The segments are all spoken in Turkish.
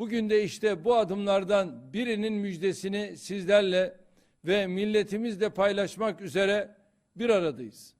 Bugün de işte bu adımlardan birinin müjdesini sizlerle ve milletimizle paylaşmak üzere bir aradayız.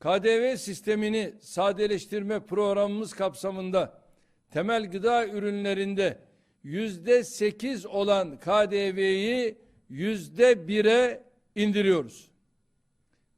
KDV sistemini sadeleştirme programımız kapsamında temel gıda ürünlerinde yüzde sekiz olan KDV'yi yüzde bire indiriyoruz.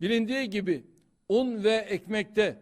Bilindiği gibi un ve ekmekte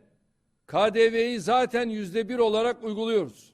KDV'yi zaten yüzde bir olarak uyguluyoruz.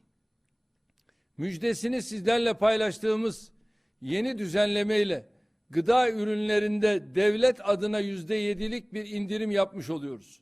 Müjdesini sizlerle paylaştığımız yeni düzenlemeyle gıda ürünlerinde devlet adına yüzde yedilik bir indirim yapmış oluyoruz.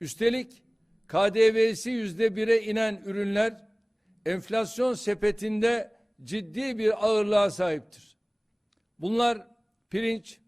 Üstelik KDV'si yüzde bire inen ürünler enflasyon sepetinde ciddi bir ağırlığa sahiptir. Bunlar pirinç,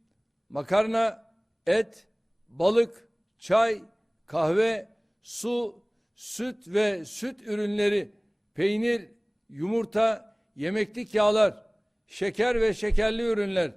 makarna, et, balık, çay, kahve, su, süt ve süt ürünleri, peynir, yumurta, yemeklik yağlar, şeker ve şekerli ürünler,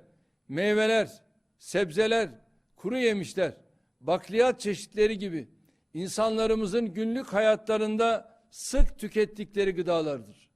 meyveler, sebzeler, kuru yemişler, bakliyat çeşitleri gibi insanlarımızın günlük hayatlarında sık tükettikleri gıdalardır.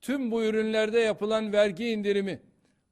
Tüm bu ürünlerde yapılan vergi indirimi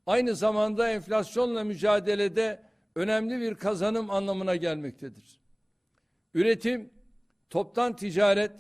aynı zamanda enflasyonla mücadelede önemli bir kazanım anlamına gelmektedir. Üretim, toptan ticaret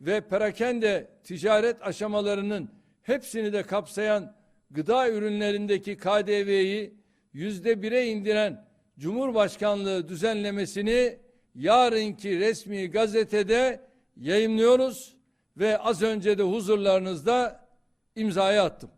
ve perakende ticaret aşamalarının hepsini de kapsayan gıda ürünlerindeki KDV'yi yüzde bire indiren Cumhurbaşkanlığı düzenlemesini yarınki resmi gazetede yayımlıyoruz ve az önce de huzurlarınızda imzaya attım.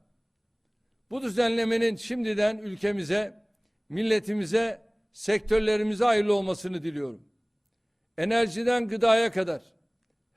Bu düzenlemenin şimdiden ülkemize, milletimize, sektörlerimize hayırlı olmasını diliyorum. Enerjiden gıdaya kadar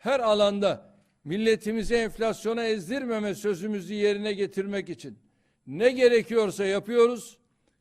her alanda milletimizi enflasyona ezdirmeme sözümüzü yerine getirmek için ne gerekiyorsa yapıyoruz,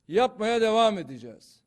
yapmaya devam edeceğiz.